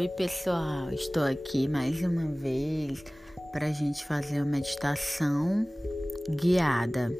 Oi, pessoal, estou aqui mais uma vez para a gente fazer uma meditação guiada.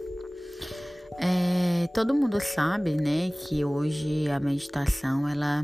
É, todo mundo sabe, né, que hoje a meditação ela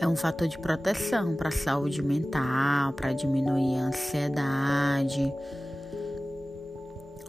é um fator de proteção para a saúde mental, para diminuir a ansiedade.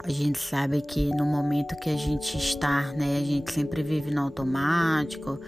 A gente sabe que no momento que a gente está, né, a gente sempre vive no automático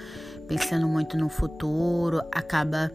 pensando muito no futuro, acaba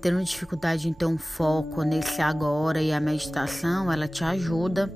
tendo dificuldade em ter um foco nesse agora e a meditação, ela te ajuda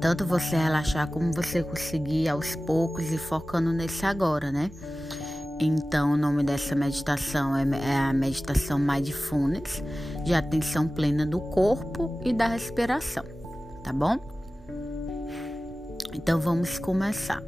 tanto você relaxar como você conseguir aos poucos e focando nesse agora, né? Então, o nome dessa meditação é, é a meditação Mindfulness, de atenção plena do corpo e da respiração, tá bom? Então, vamos começar.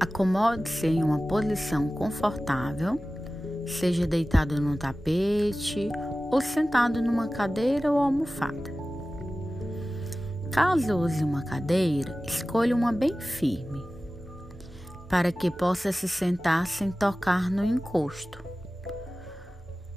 Acomode-se em uma posição confortável, seja deitado no tapete ou sentado numa cadeira ou almofada. Caso use uma cadeira, escolha uma bem firme, para que possa se sentar sem tocar no encosto.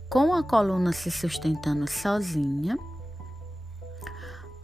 Com a coluna se sustentando sozinha,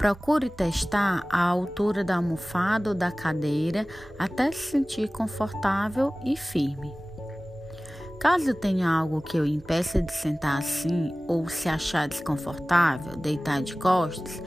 Procure testar a altura da almofada ou da cadeira até se sentir confortável e firme. Caso tenha algo que o impeça de sentar assim ou se achar desconfortável, deitar de costas,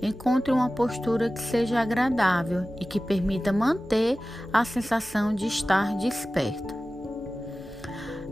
encontre uma postura que seja agradável e que permita manter a sensação de estar desperto.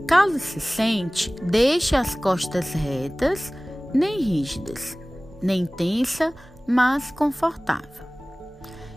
Caso se sente, deixe as costas retas, nem rígidas, nem tensa, mas confortável.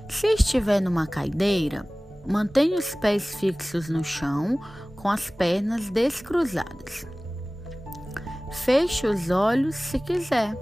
Se estiver numa caideira, mantenha os pés fixos no chão com as pernas descruzadas. Feche os olhos se quiser.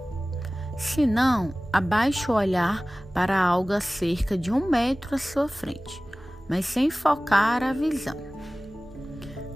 Se não, abaixe o olhar para algo a cerca de um metro à sua frente, mas sem focar a visão.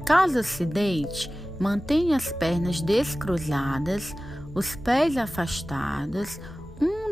Caso se deite, mantenha as pernas descruzadas, os pés afastados,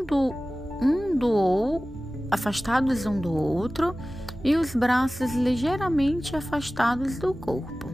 um do um do afastados um do outro e os braços ligeiramente afastados do corpo,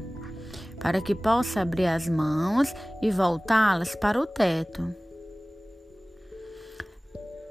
para que possa abrir as mãos e voltá-las para o teto.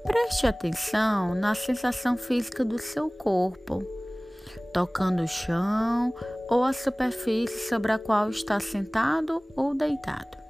Preste atenção na sensação física do seu corpo, tocando o chão ou a superfície sobre a qual está sentado ou deitado.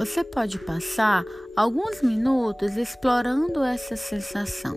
Você pode passar alguns minutos explorando essa sensação.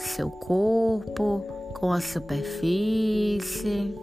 Seu corpo com a superfície.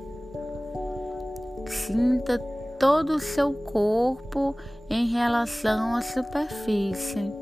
Sinta todo o seu corpo em relação à superfície.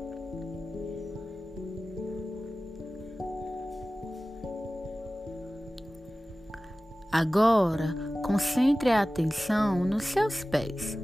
Agora, concentre a atenção nos seus pés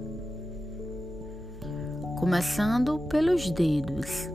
começando pelos dedos.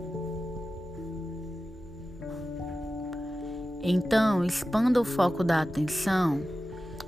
Então, expanda o foco da atenção,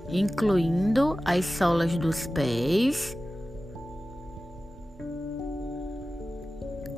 incluindo as solas dos pés,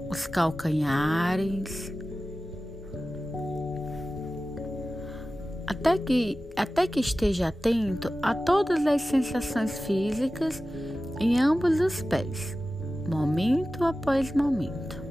os calcanhares, até que, até que esteja atento a todas as sensações físicas em ambos os pés momento após momento.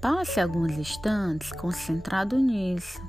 Passe alguns instantes concentrado nisso,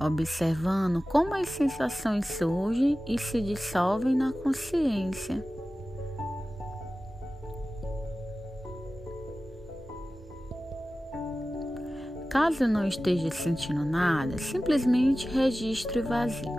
observando como as sensações surgem e se dissolvem na consciência. Caso não esteja sentindo nada, simplesmente registre vazio.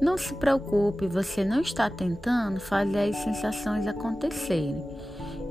Não se preocupe, você não está tentando fazer as sensações acontecerem.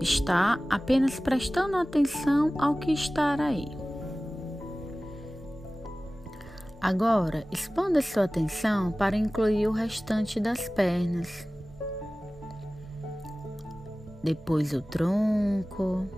Está apenas prestando atenção ao que está aí. Agora, expanda sua atenção para incluir o restante das pernas. Depois o tronco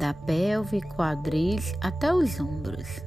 da pelve, quadris até os ombros.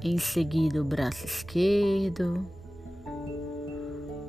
Em seguida, o braço esquerdo,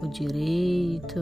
o direito,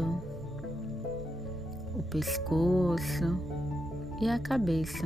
o pescoço e a cabeça.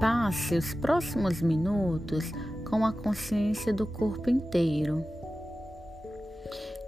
Passe os próximos minutos com a consciência do corpo inteiro.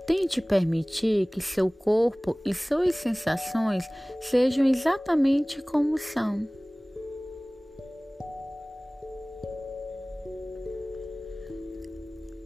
Tente permitir que seu corpo e suas sensações sejam exatamente como são.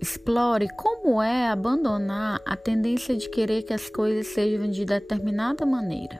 Explore como é abandonar a tendência de querer que as coisas sejam de determinada maneira.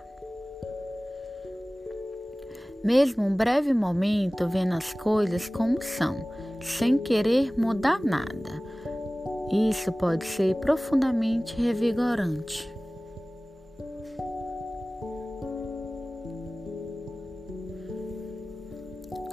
Mesmo um breve momento vendo as coisas como são, sem querer mudar nada. Isso pode ser profundamente revigorante.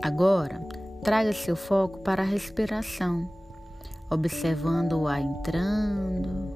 Agora, traga seu foco para a respiração observando o ar entrando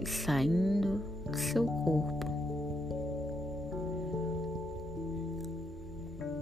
e saindo do seu corpo.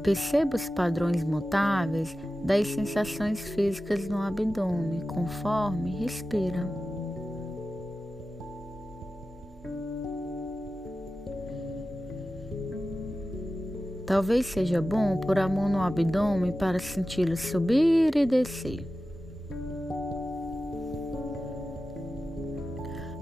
Perceba os padrões mutáveis das sensações físicas no abdômen conforme respira. Talvez seja bom pôr a mão no abdômen para senti-lo subir e descer.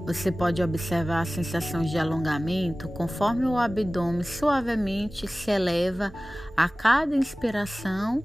Você pode observar sensações de alongamento conforme o abdômen suavemente se eleva a cada inspiração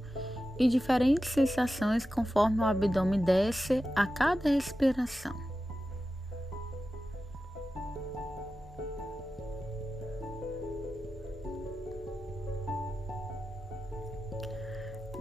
e diferentes sensações conforme o abdômen desce a cada respiração.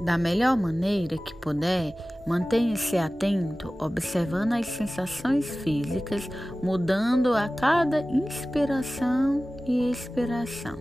Da melhor maneira que puder, mantenha-se atento, observando as sensações físicas, mudando a cada inspiração e expiração,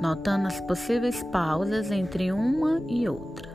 notando as possíveis pausas entre uma e outra.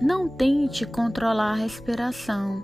Não tente controlar a respiração,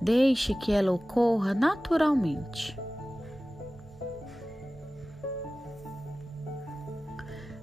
deixe que ela ocorra naturalmente.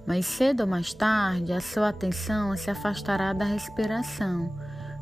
Mais cedo ou mais tarde, a sua atenção se afastará da respiração.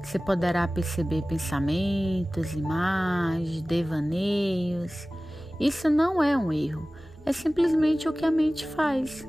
Você poderá perceber pensamentos, imagens, devaneios. Isso não é um erro, é simplesmente o que a mente faz.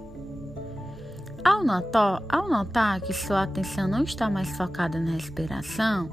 Ao notar, ao notar que sua atenção não está mais focada na respiração,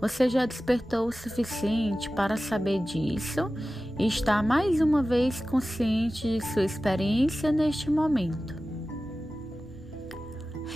você já despertou o suficiente para saber disso e está mais uma vez consciente de sua experiência neste momento.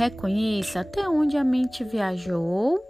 Reconheça até onde a mente viajou.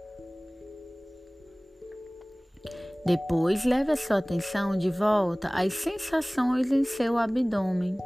Depois, leve a sua atenção de volta às sensações em seu abdômen.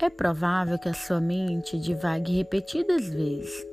É provável que a sua mente divague repetidas vezes.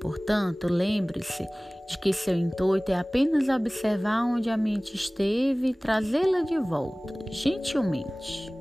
Portanto, lembre-se de que seu intuito é apenas observar onde a mente esteve e trazê-la de volta, gentilmente.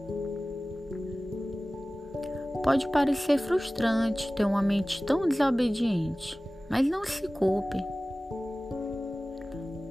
Pode parecer frustrante ter uma mente tão desobediente, mas não se culpe.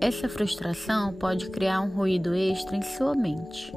Essa frustração pode criar um ruído extra em sua mente.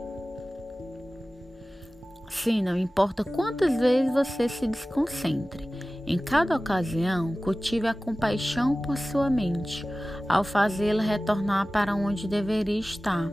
Sim, não importa quantas vezes você se desconcentre, em cada ocasião cultive a compaixão por sua mente, ao fazê-la retornar para onde deveria estar.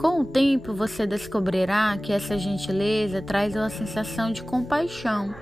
Com o tempo, você descobrirá que essa gentileza traz uma sensação de compaixão.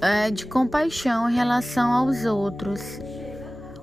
É, de compaixão em relação aos outros.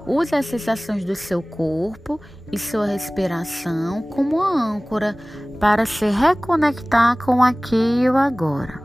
Use as sensações do seu corpo e sua respiração como âncora para se reconectar com aqui e o agora.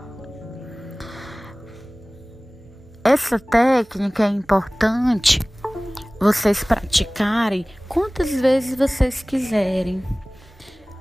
Essa técnica é importante vocês praticarem quantas vezes vocês quiserem.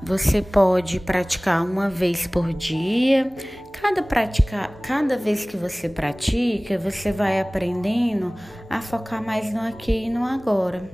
Você pode praticar uma vez por dia. Cada praticar, cada vez que você pratica, você vai aprendendo a focar mais no aqui e no agora.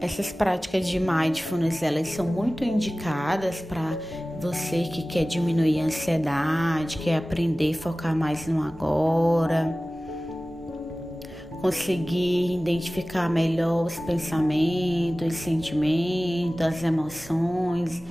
Essas práticas de mindfulness, elas são muito indicadas para você que quer diminuir a ansiedade, quer aprender a focar mais no agora conseguir identificar melhor os pensamentos, os sentimentos, as emoções.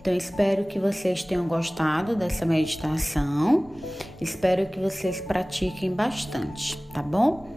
Então, espero que vocês tenham gostado dessa meditação. Espero que vocês pratiquem bastante, tá bom?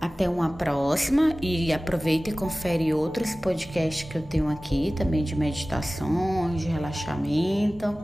Até uma próxima e aproveita e confere outros podcasts que eu tenho aqui também de meditações, de relaxamento.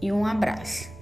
E um abraço.